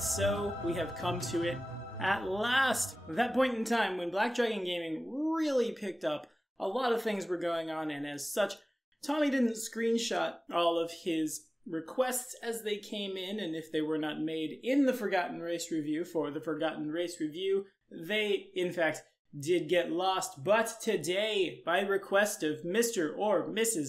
So we have come to it at last. That point in time when Black Dragon Gaming really picked up, a lot of things were going on, and as such, Tommy didn't screenshot all of his requests as they came in, and if they were not made in the Forgotten Race review for the Forgotten Race review, they, in fact, did get lost. But today, by request of Mr. or Mrs.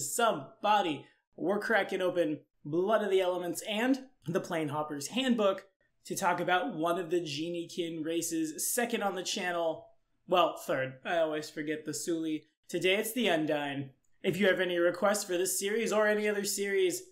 Somebody, we're cracking open Blood of the Elements and the Plane Hopper's Handbook to talk about one of the Geniekin races, second on the channel. Well, third. I always forget the Suli. Today it's the Undine. If you have any requests for this series or any other series,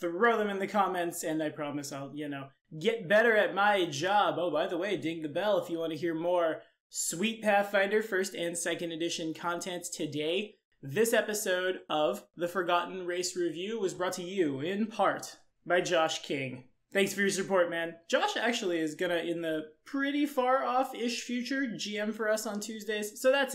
throw them in the comments and I promise I'll, you know, get better at my job. Oh, by the way, ding the bell if you want to hear more sweet Pathfinder first and second edition content today. This episode of the Forgotten Race Review was brought to you in part by Josh King. Thanks for your support, man. Josh actually is gonna, in the pretty far off ish future, GM for us on Tuesdays, so that's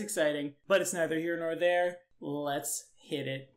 exciting. But it's neither here nor there. Let's hit it.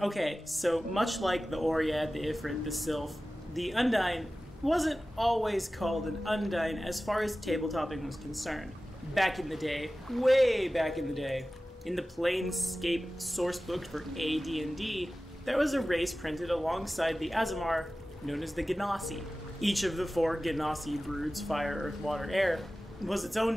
Okay, so much like the Oread, the Ifrit, the Sylph, the Undine wasn't always called an Undine as far as tabletopping was concerned. Back in the day, way back in the day, in the Planescape sourcebook for AD&D, there was a race printed alongside the Aasimar known as the Genasi. Each of the four Genasi broods, fire, earth, water, air, was its own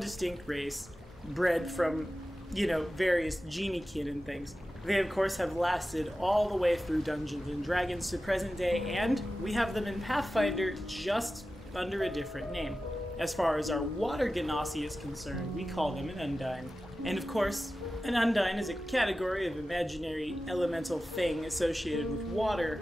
distinct race, bred from, you know, various geniekin and things. They, of course, have lasted all the way through Dungeons and Dragons to present day, and we have them in Pathfinder just under a different name. As far as our water Genasi is concerned, we call them an Undine. And of course, an Undine is a category of imaginary elemental thing associated with water,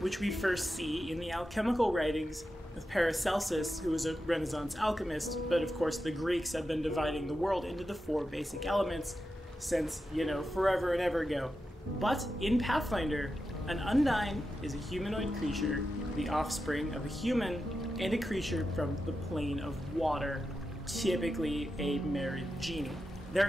which we first see in the alchemical writings of Paracelsus, who was a Renaissance alchemist, but of course the Greeks have been dividing the world into the four basic elements since, you know, forever and ever ago. But in Pathfinder, an Undine is a humanoid creature, the offspring of a human and a creature from the plane of water, typically a marid genie. Their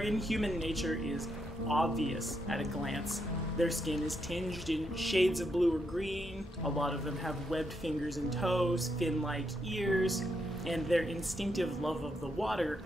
inhuman nature is obvious at a glance. Their skin is tinged in shades of blue or green, a lot of them have webbed fingers and toes, fin like ears, and their instinctive love of the water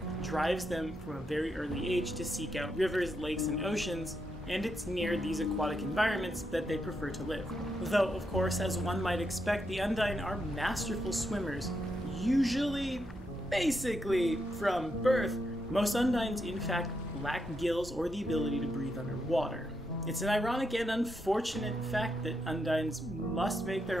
drives them from a very early age to seek out rivers, lakes, and oceans, and it's near these aquatic environments that they prefer to live. Though, of course, as one might expect, the Undine are masterful swimmers, usually, basically, from birth. Most Undines, in fact, lack gills or the ability to breathe underwater. It's an ironic and unfortunate fact that Undines must make their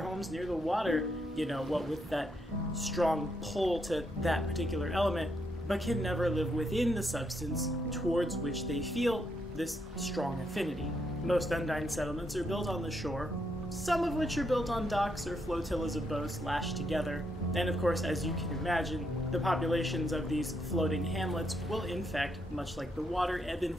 homes near the water, you know, what with that strong pull to that particular element, but can never live within the substance towards which they feel this strong affinity. Most Undine settlements are built on the shore, some of which are built on docks or flotillas of boats lashed together. And of course, as you can imagine, the populations of these floating hamlets will, in fact, much like the water, ebb and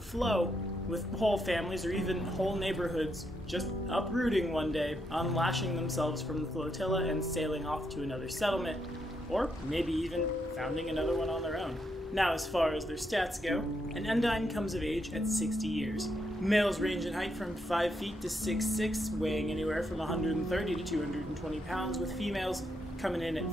flow, with whole families or even whole neighborhoods just uprooting one day, unlashing themselves from the flotilla and sailing off to another settlement, or maybe even founding another one on their own. Now, as far as their stats go, an Undine comes of age at 60 years. Males range in height from 5 feet to 6'6, weighing anywhere from 130 to 220 pounds, with females coming in at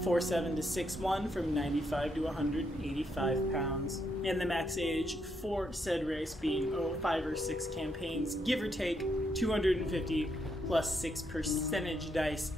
4'7 to 6'1 from 95 to 185 pounds. And the max age for said race being oh, 5 or 6 campaigns, give or take 250 plus 6 percentage dice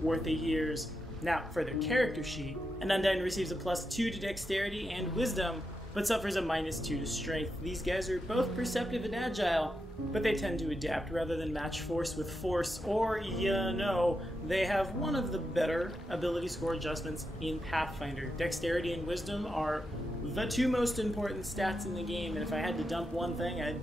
worth of years. Now, for their character sheet, an Undine receives a plus 2 to dexterity and wisdom, but suffers a minus 2 to strength. These guys are both perceptive and agile, but they tend to adapt rather than match force with force, or, you know, they have one of the better ability score adjustments in Pathfinder. Dexterity and wisdom are the two most important stats in the game, and if I had to dump one thing, I'd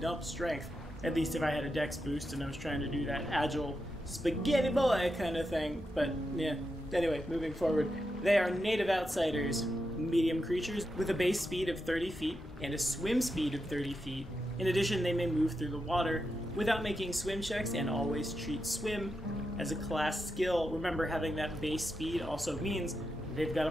dump strength. At least if I had a dex boost and I was trying to do that agile spaghetti boy kind of thing. But yeah, anyway, moving forward. They are native outsiders, medium creatures with a base speed of 30 feet and a swim speed of 30 feet. In addition, they may move through the water without making swim checks and always treat swim as a class skill. Remember, having that base speed also means they've got a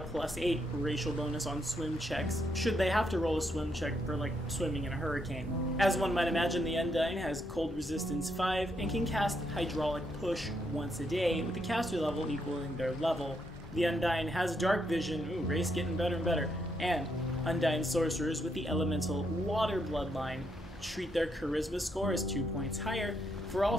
plus 8 racial bonus on swim checks, should they have to roll a swim check for, like, swimming in a hurricane. As one might imagine, the Undine has cold resistance 5 and can cast hydraulic push once a day, with the caster level equaling their level. The Undine has dark vision, ooh, race getting better and better, and Undine sorcerers with the elemental water bloodline treat their charisma score as two points higher for all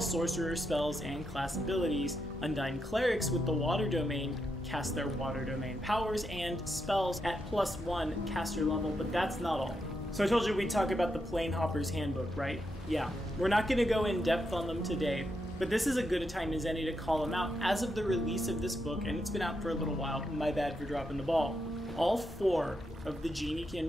sorcerer spells and class abilities. Undine clerics with the water domain cast their water domain powers and spells at plus one caster level, but that's not all. So I told you we'd talk about the Planehopper's Handbook, right? Yeah. We're not going to go in depth on them today, but this is a good a time as any to call them out as of the release of this book, and it's been out for a little while. My bad for dropping the ball. All four of the Geniekin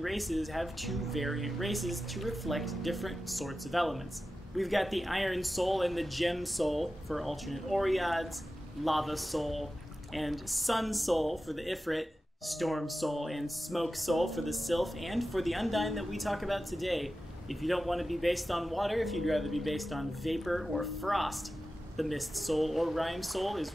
races have two variant races to reflect different sorts of elements. We've got the Iron Soul and the Gem Soul for alternate Oreads, Lava Soul, and Sun Soul for the Ifrit, Storm Soul and Smoke Soul for the Sylph, and for the Undine that we talk about today. If you don't want to be based on water, if you'd rather be based on vapor or frost, the Mist Soul or Rime Soul is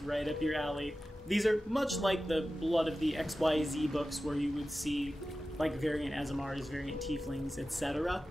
right up your alley. These are much like the Blood of the XYZ books where you would see like variant Aasimars, variant Tieflings, etc.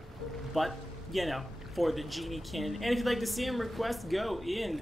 But, you know, for the Genie kin. And if you'd like to see them, request go in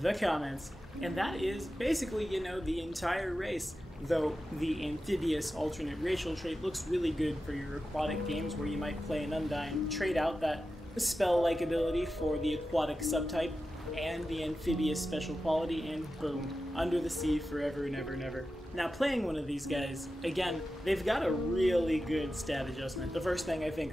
the comments. And that is basically, you know, the entire race. Though the amphibious alternate racial trait looks really good for your aquatic games where you might play an Undine, trade out that spell-like ability for the aquatic subtype and the amphibious special quality, and boom, under the sea forever and ever and ever. Now, playing one of these guys, again, they've got a really good stat adjustment. The first thing I think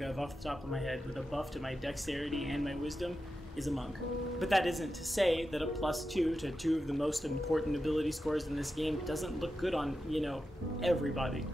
of off the top of my head with a buff to my dexterity and my wisdom is a monk. But that isn't to say that a plus two to two of the most important ability scores in this game doesn't look good on, you know, everybody.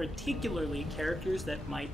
Particularly characters that might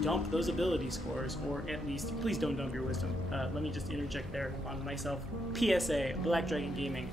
dump those ability scores, or at least, please don't dump your wisdom. Uh, let me just interject there on myself. PSA, Black Dragon Gaming.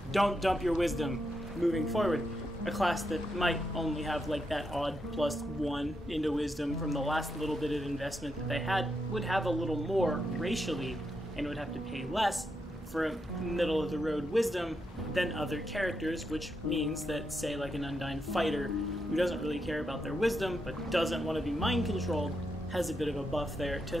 Don't dump your wisdom moving forward a class that might only have like that odd plus one into wisdom from the last little bit of investment that they had would have a little more racially and would have to pay less for middle of the road wisdom than other characters, which means that, say, like an Undine fighter who doesn't really care about their wisdom but doesn't want to be mind controlled has a bit of a buff there, to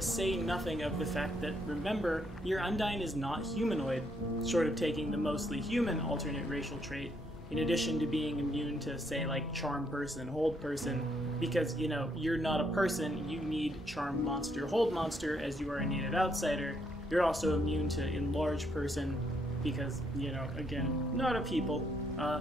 say nothing of the fact that, remember, your Undine is not humanoid, short of taking the mostly human alternate racial trait in addition to being immune to say like charm person hold person because you know you're not a person you need charm monster hold monster as you are a native outsider you're also immune to enlarge person because you know again not a people uh,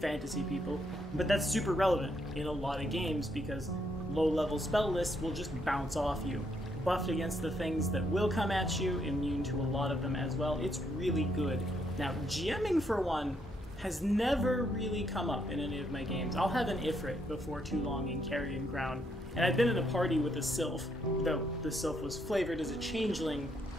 fantasy people but that's super relevant in a lot of games because low level spell lists will just bounce off you buffed against the things that will come at you immune to a lot of them as well it's really good now gming for one has never really come up in any of my games. I'll have an Ifrit before too long in Carrion Crown, and I've been in a party with a Sylph, though the Sylph was flavored as a changeling.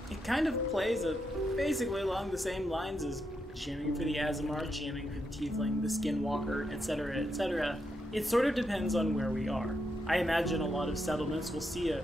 It kind of plays a, basically along the same lines as GMing for the Aasimar, GMing for the Tiefling, the Skinwalker, etc., etc. It sort of depends on where we are. I imagine a lot of settlements will see a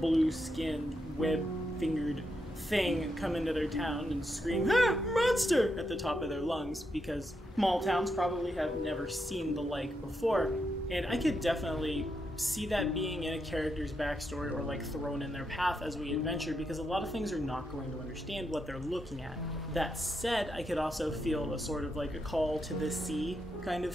blue-skinned, web-fingered thing come into their town and scream, ah, monster, at the top of their lungs because small towns probably have never seen the like before. And I could definitely see that being in a character's backstory or like thrown in their path as we adventure because a lot of things are not going to understand what they're looking at. That said, I could also feel a sort of like a call to the sea kind of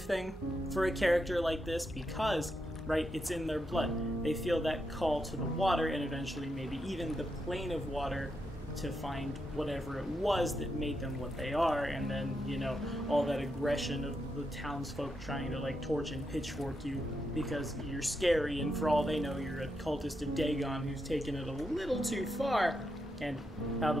thing for a character like this because right? It's in their blood. They feel that call to the water and eventually maybe even the plane of water to find whatever it was that made them what they are, and then you know all that aggression of the townsfolk trying to like torch and pitchfork you because you're scary, and for all they know, you're a cultist of Dagon who's taken it a little too far. And how the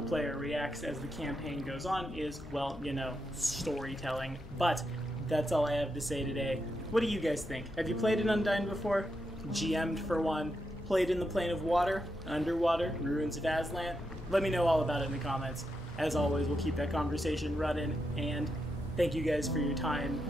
player reacts as the campaign goes on is, well, you know, storytelling. But that's all I have to say today. What do you guys think? Have you played an Undine before? GM'd for one? Played in the Plane of Water? Underwater? Ruins of Azlant? Let me know all about it in the comments. As always, we'll keep that conversation running, and thank you guys for your time.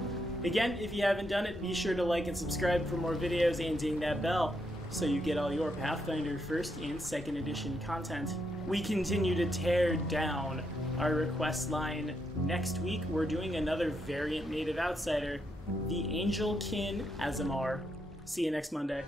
Again, if you haven't done it, be sure to like and subscribe for more videos and ding that bell so you get all your Pathfinder 1st and 2nd edition content. We continue to tear down our request line. Next week, we're doing another variant native outsider, the Angelkin Aasimar. See you next Monday.